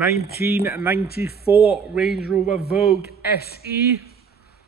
1994 Range Rover Vogue SE.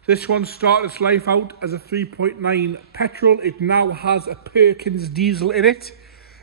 This one started its life out as a 3.9 petrol. It now has a Perkins diesel in it.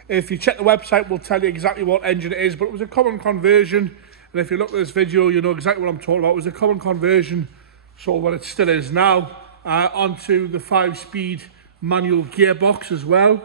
If you check the website, we'll tell you exactly what engine it is, but it was a common conversion. And if you look at this video, you know exactly what I'm talking about. It was a common conversion, sort of what it still is now, uh, onto the five-speed manual gearbox as well.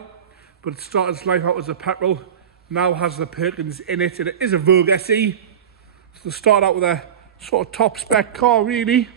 But it started its life out as a petrol, now has the Perkins in it, and it is a Vogue SE. So start out with a sort of top spec car, really.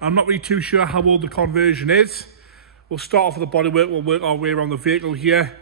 I'm not really too sure how old the conversion is. We'll start off with the bodywork, we'll work our way around the vehicle here.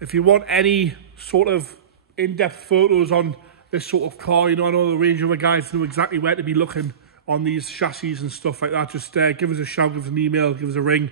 If you want any sort of in-depth photos on this sort of car, you know, I know the Range Rover guys know exactly where to be looking on these chassis and stuff like that. Just uh, give us a shout, give us an email, give us a ring.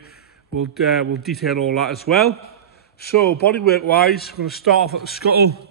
We'll, uh, we'll detail all that as well. So, bodywork wise, we're going to start off at the scuttle.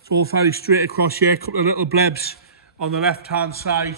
It's all fairly straight across here. A couple of little blebs on the left hand side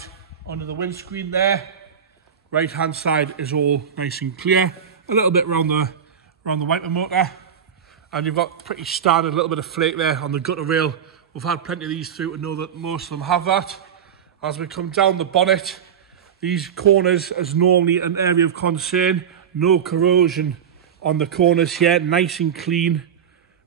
under the windscreen there. Right hand side is all nice and clear. A little bit around the around the wiper motor. And you've got pretty standard, a little bit of flake there on the gutter rail. We've had plenty of these through to know that most of them have that. As we come down the bonnet, these corners is normally an area of concern. No corrosion on the corners here, nice and clean.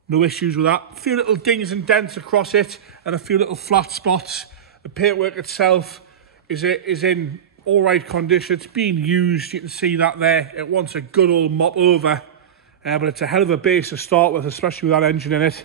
No issues with that. A few little dings and dents across it and a few little flat spots. The paintwork itself is, is in all right condition. It's being used. You can see that there. It wants a good old mop over. Uh, but it's a hell of a base to start with, especially with that engine in it.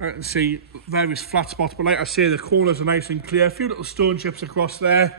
I can see various flat spots, but like I say, the corners are nice and clear. A few little stone chips across there,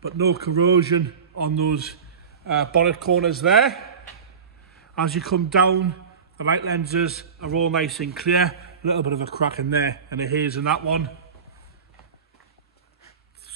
but no corrosion on those uh, bonnet corners there. As you come down, the light lenses are all nice and clear. A little bit of a crack in there and a haze in that one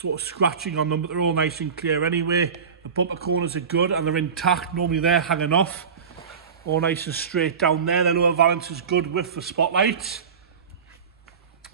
sort of scratching on them, but they're all nice and clear anyway. The bumper corners are good and they're intact. Normally they're hanging off. All nice and straight down there. The lower valance is good with the spotlights.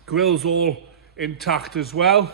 Grill's all intact as well.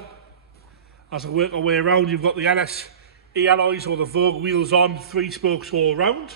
As I work my way around, you've got the NS E alloys or the Vogue wheels on, three spokes all round.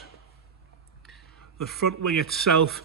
The front wing itself,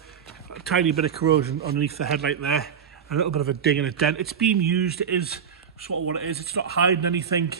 a tiny bit of corrosion underneath the headlight there, a little bit of a ding and a dent. It's been used, it is sort of what it is. It's not hiding anything.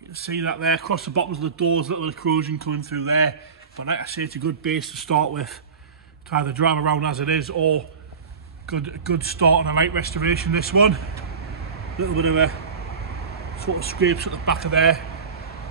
You can see that there across the bottoms of the doors, a little bit of corrosion coming through there. But like I say, it's a good base to start with to either drive around as it is or good good start on a light restoration this one. A little bit of a sort of scrapes at the back of there.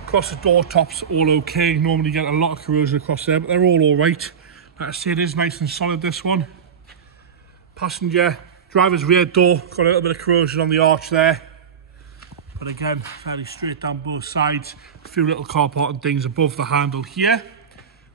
Across the door tops, all okay. Normally get a lot of corrosion across there, but they're all all right. I say, it is nice and solid, this one. Passenger, driver's rear door, got a little bit of corrosion on the arch there. But again, fairly straight down both sides. A few little car and things above the handle here.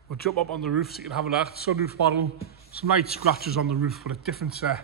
We'll jump up on the roof so you can have a look. Sunroof model, some light scratches on the roof, but a difference uh,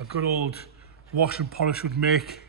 a good old wash and polish would make.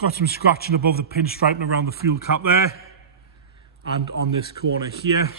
Got some scratching above the pinstriping around the fuel cap there. And on this corner here.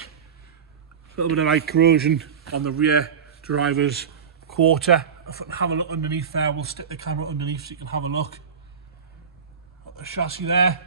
A little bit of light corrosion on the rear driver's quarter. If I can have a look underneath there, we'll stick the camera underneath so you can have a look at the chassis there.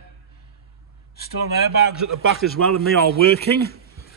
Still on airbags at the back as well and they are working,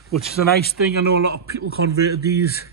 which is a nice thing. I know a lot of people converted these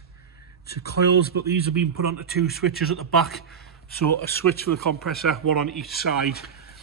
to coils, but these have been put onto two switches at the back. So a switch for the compressor, one on each side.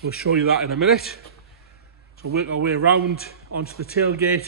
We'll show you that in a minute. So work our way around onto the tailgate.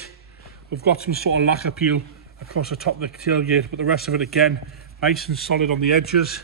We've got some sort of lacquer peel across the top of the tailgate, but the rest of it again, nice and solid on the edges.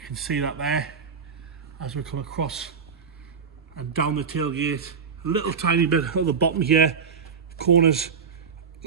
You can see that there as we come across and down the tailgate. A little tiny bit at the bottom here. Corners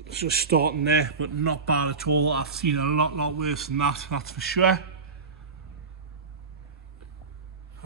just starting there, but not bad at all. I've seen a lot, lot worse than that, that's for sure.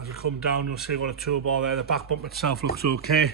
As I come down, you'll see got a toolbar there. The back bump itself looks okay.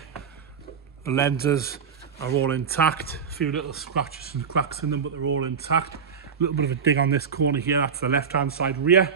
The lenses are all intact. A few little scratches and cracks in them, but they're all intact. A little bit of a dig on this corner here. That's the left-hand side rear.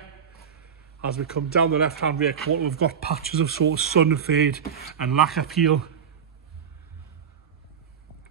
As we come down the left-hand rear quarter, we've got patches of sort of sun fade and lacquer peel.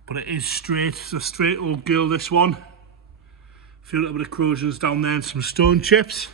But it is straight, it's a straight old girl, this one. A few little bit of corrosions down there and some stone chips.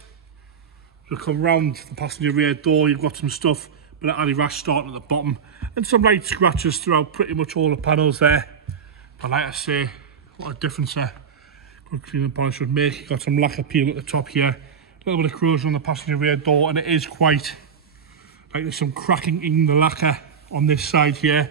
we come round the passenger rear door, you've got some stuff, but an anti-rash starting at the bottom. And some light scratches throughout pretty much all the panels there. But like I say, what a difference a good cleaning polish would make. Got some lacquer peel at the top here A little bit of corrosion on the passenger rear door and it is quite, like there's some cracking in the lacquer on this side here.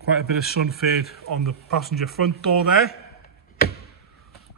Quite a bit of sun fade on the passenger front door there.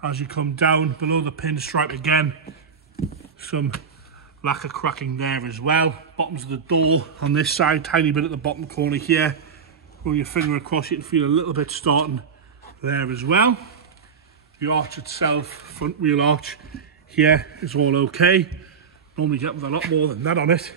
As you come down below the pinstripe again, some lacquer cracking there as well. Bottoms of the door on this side, tiny bit at the bottom corner here. Roll your finger across, you can feel a little bit starting there as well. The arch itself, front wheel arch here is all okay. Normally get with a lot more than that on it.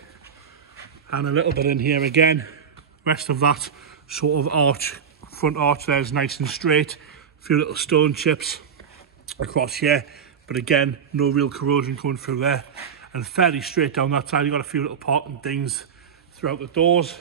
And a little bit in here again. Rest of that sort of arch, front arch there is nice and straight. A few little stone chips across here. But again, no real corrosion coming through there. And fairly straight down that side. You've got a few little parking things throughout the doors.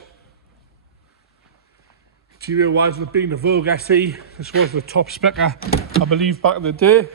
Interior wise, with being the Vogue SE, this was the top specker, I believe, back in the day.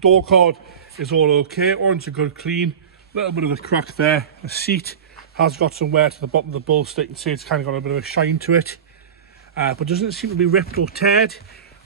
Door card is all okay, orange a good clean. Little bit of a crack there. The seat has got some wear to the bottom of the bolster. You can see it's kind of got a bit of a shine to it. Uh, but doesn't seem to be ripped or teared.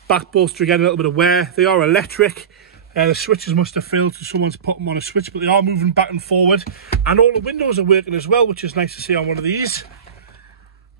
Back bolster again, a little bit of wear. They are electric. Uh, the switches must have failed so someone's put them on a switch, but they are moving back and forward. And all the windows are working as well, which is nice to see on one of these.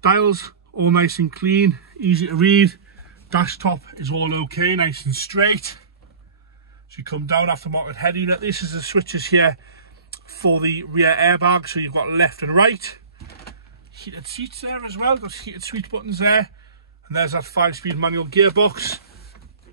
Dials, all nice and clean, easy to read. Desktop is all okay, nice and straight. So you come down after aftermarket head unit. This is the switches here for the rear airbag. So you've got left and right. Heated seats there as well. Got heated seat buttons there. And there's that five-speed manual gearbox.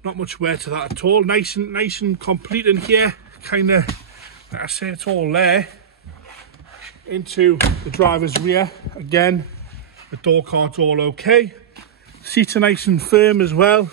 Not much wear to that at all. Nice and nice and complete in here. Kind of, like I say, it's all there. Into the driver's rear. Again, the door card's all okay. Seats are nice and firm as well.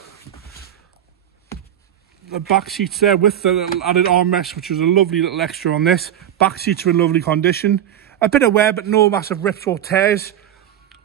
The back seats there with the little added armrest, which was a lovely little extra on this. Back seats are in lovely condition. A bit of wear, but no massive rips or tears.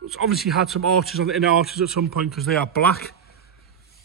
It's obviously had some arches on the inner arches at some point because they are black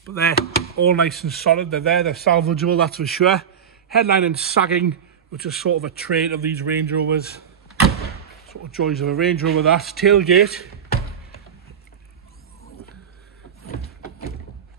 but they're all nice and solid. They're there, they're salvageable, that's for sure. Headline and sagging, which is sort of a trait of these Range Rovers. Sort of joys of a Range Rover, that. tailgate.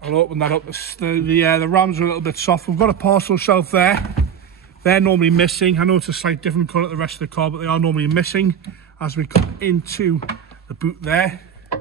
I'll open that up. The, the, uh, the rams are a little bit soft. We've got a parcel shelf there. They're normally missing. I know it's a slight different colour to the rest of the car, but they are normally missing as we come into the boot there. You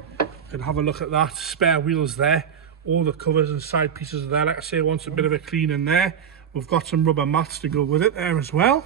can have a look at that. Spare wheels there all the covers and side pieces are there. Like I say, wants a bit of a clean in there. We've got some rubber mats to go with it there as well.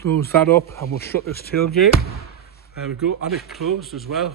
Close that up and we'll shut this tailgate. There we go, and it closed as well.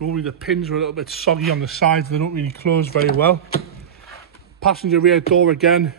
Normally the pins are a little bit soggy on the sides, they don't really close very well. Passenger rear door again.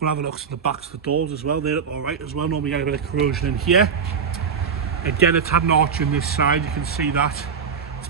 We'll have a look at the backs of the doors as well, they look alright as well. Normally get a bit of corrosion in here. Again, it's had an arch in this side, you can see that.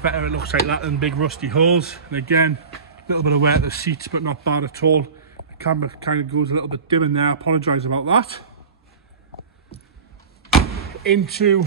Better it looks like that than big rusty holes. And again, a little bit of wear at the seats, but not bad at all. The camera kind of goes a little bit dim in there. I apologise about that. Into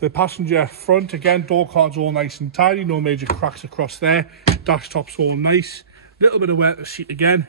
the passenger front, again, door cards all nice and tidy. No major cracks across there. Dash tops all nice. Little bit of wear at the seat again,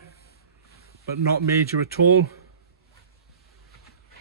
but not major at all.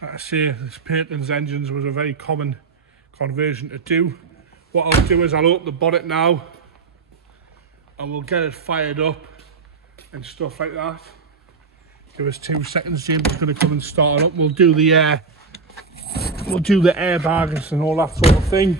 Like I say, this Perkins engines was a very common conversion to do. What I'll do is I'll open the bonnet now and we'll get it fired up and stuff like that. Give us two seconds, James is going to come and start it up. We'll do the uh, we'll do the airbags and all that sort of thing.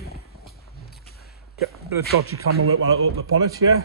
Get a bit of dodgy camera work while I open the bonnet yeah?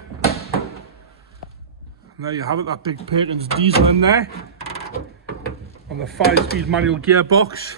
And there you have it, that big Perkins diesel in there. On the five-speed manual gearbox.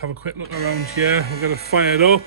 Have a quick look around here. We're going to fire it up.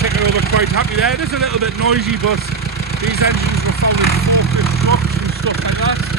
Taking over quite happy there. It is a little bit noisy, but these engines were found in forklift trucks and stuff like that.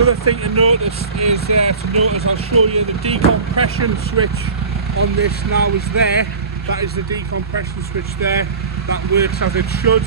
Another thing to notice is uh, to notice, I'll show you the decompression switch on this now is there. That is the decompression switch there. That works as it should.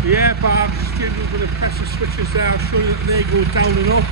The airbag, to press the switches there. I'll show you that they go down and up.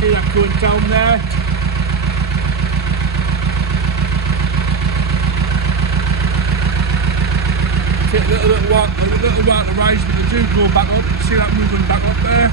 See that going down there. Take a little, little a little while to rise, but they do go back up. See that moving back up there?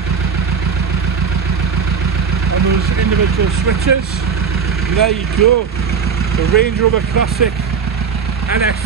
And those individual switches. There you go. The Range Rover Classic NS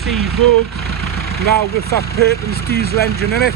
SE Vogue. Now with that Perkins diesel engine in it.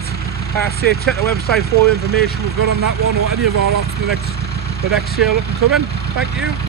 I say check the website for the information we've got on that one or any of our lots in the next the next sale up and coming. Thank you.